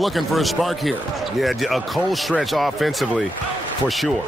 looking for a spark here. Yeah, a cold stretch offensively, for sure.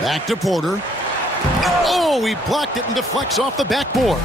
Back to Porter. Oh, he blocked it and deflects off the backboard.